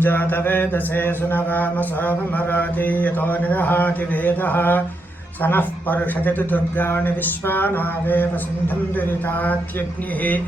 जातवेदसे सुनगामसोमराति यतो निदहाति वेदः। स नः पर्षति तु दुर्गाणि विश्वानावेव सिन्धुं दुरितात्यग्निः।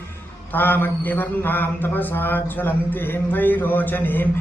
तामग्निवर्णां तपसा ज्वलन्तीं वैरोचनीं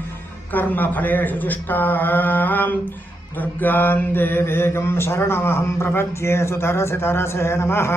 कर्मफलेषु जुष्टाम् दुर्गान् देवेगं शरणमहं प्रपद्ये सुतरसि तरसे नमः।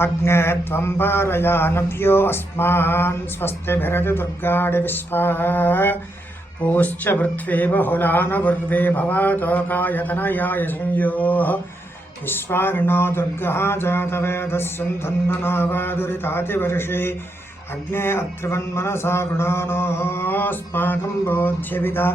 अग्ने त्वं पारयानभ्यो अस्मान्। स्वस्तिभिरति दुर्गाणि विश्वा पूश्च पृथ्वी बहुलानवुर्वे भवातोकायतनयाय संयोः विश्वार्णो दुर्गः जातवेदः सन्धन्ननावादुरितातिवर्षे अग्ने अत्रिवन्मनसा गृणानोऽस्माकं बोध्यविदा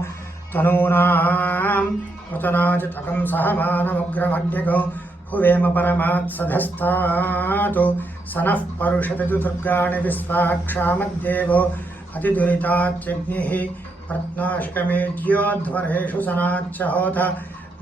तनूनां वचनाजितकं सहमानमुग्रमग्निगो हुवेम परमात्सधस्तातु स नः परुषति तु दुर्गाणि विश्वाक्षामद्देवो अतिदुरिताच्यग्निः रत्नाशिकमेढ्योध्वरेषु सनाच्च होत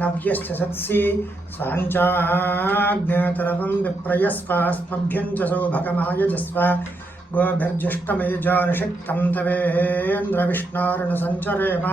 नव्यश्च सत्सि स्वाञ्चाग्नेतरवं विप्रयस्वास्मभ्यं च सौभगमायजस्व गोभिर्जिष्टमेजानुषिक्तं तवेन्द्रविष्णारुणसञ्चरेम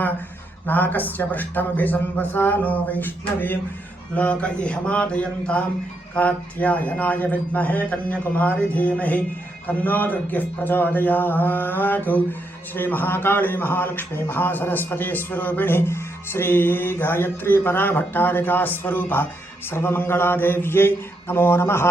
नाकस्य पृष्ठमभिसंवसा नो वैष्णवीं लोक इहमादयन्तां कात्यायनाय विद्महे कन्याकुमारि धीमहि तन्नो दुर्गिः प्रचोदयातु श्रीमहाकाली महालक्ष्मी महासरस्वती स्वरूपिणि श्रीगायत्री पराभट्टारिका स्वरूप सर्वमङ्गलादेव्यै नमो नमः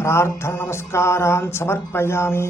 प्रार्थनमस्कारान् समर्पयामि